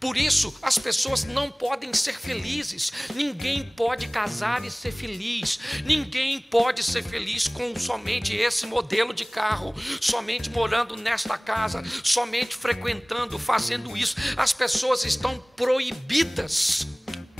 Por isso, as pessoas não podem ser felizes. Ninguém pode casar e ser feliz. Ninguém pode ser feliz com somente esse modelo de carro, somente morando nesta casa, somente frequentando, fazendo isso. As pessoas estão proibidas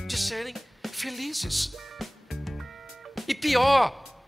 de serem felizes. E pior,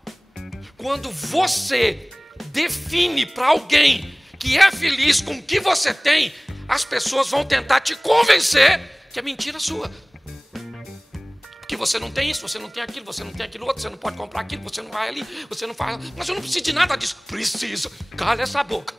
quando você define para alguém que é feliz com o que você tem, as pessoas vão tentar te convencer que é mentira sua. Porque você não tem isso, você não tem aquilo, você não tem aquilo outro, você não pode comprar aquilo, você não vai ali, você não faz. Mas eu não preciso de nada disso. Preciso. Cala essa boca.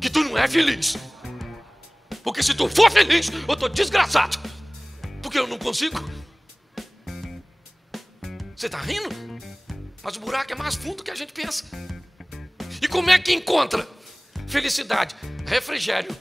Que tu não é feliz. Porque se tu for feliz, eu estou desgraçado. Porque eu não consigo. Você está rindo? Mas o buraco é mais fundo que a gente pensa. E como é que encontra felicidade? Refrigério.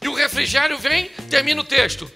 E o refrigério vem, termina o texto.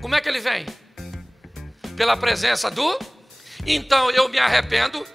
Como é que ele vem? Pela presença do. Então eu me arrependo,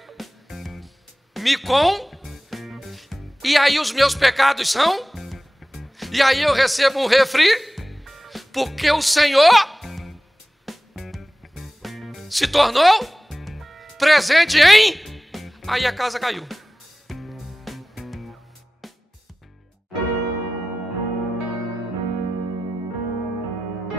me com, e aí os meus pecados são, e aí eu recebo um refri, porque o Senhor se tornou presente em. Aí a casa caiu.